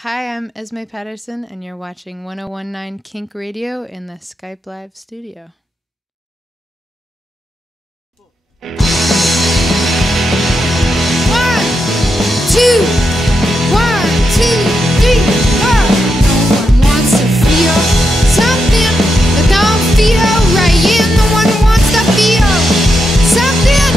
Hi, I'm Esme Patterson, and you're watching 1019 Kink Radio in the Skype Live studio.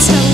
So.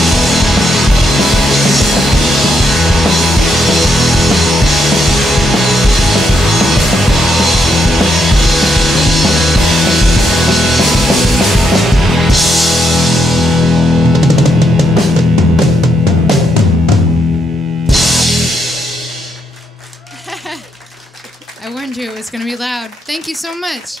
I warned you it was going to be loud. Thank you so much.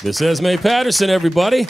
This is May Patterson, everybody.